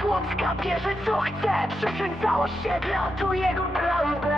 Płocka bierze co chce. Przecięcało się to jego plan B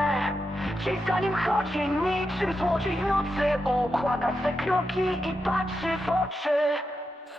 za nim chodzi niczym złodziej w nocy. Układa swe kroki i patrzy w oczy.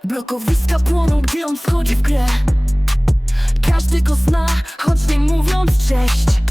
Blokowiska płoną, gdy on wchodzi w grę. Każdy go zna, choć nie mówiąc cześć.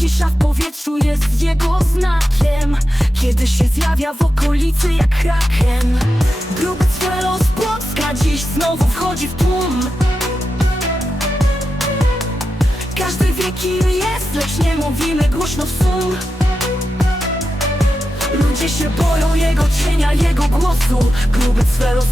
Cisza w powietrzu jest jego znakiem. Kiedy się zjawia w okolicy jak kraken Grób Cwelo z Płocka dziś znowu wchodzi w tłum Każdy wie kim jest, lecz nie mówimy głośno w sum. Ludzie się boją jego cienia, jego głosu. Gruby Cwelo z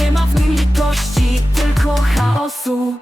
nie ma w nim litości, tylko chaosu.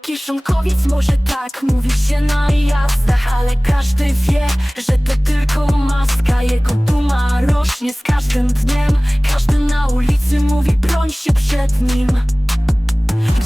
Kieszonkowiec może tak mówi się na jazdach Ale każdy wie, że to tylko maska. Jego duma rośnie z każdym dniem. Każdy na ulicy mówi broń się przed nim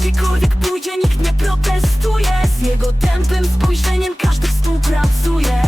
Gdziekolwiek pójdzie nikt nie protestuje. Z jego tępym spojrzeniem każdy współpracuje.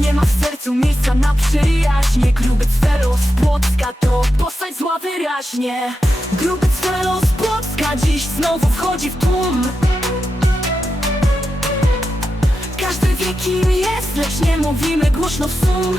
Nie ma w sercu miejsca na przyjaźnie. Gruby Cwelo z Płocka to postać zła wyraźnie. Gruby Cwelo z Płocka dziś znowu wchodzi w tłum. Każdy wie kim jest, lecz nie mówimy głośno w sum.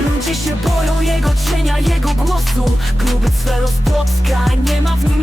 Ludzie się boją jego cienia, jego głosu. Gruby Cwelo z Płocka, nie ma w nim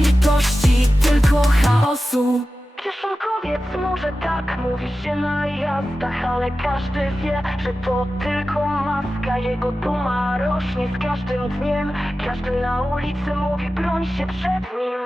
chaosu Kieszonkowiec może tak mówi się na jazdach Ale każdy wie, że to tylko maska. Jego duma rośnie z każdym dniem. Każdy na ulicy mówi broń się przed nim.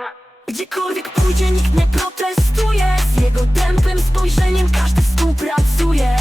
Gdziekolwiek pójdzie nikt nie protestuje. Z jego tępym spojrzeniem każdy współpracuje.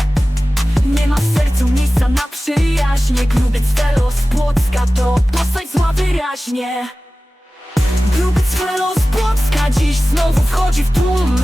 Nie ma w sercu miejsca na przyjaźnie Gruby Cwelo z Płocka to postać zła wyraźnie. Płocka dziś znowu wchodzi w tłum.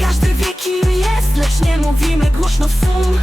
Każdy wie kim jest, lecz nie mówimy głośno w sum.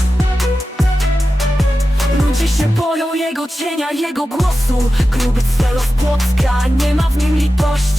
Ludzie się boją jego cienia, jego głosu. Gruby Cwelo z Płocka, nie ma w nim litości,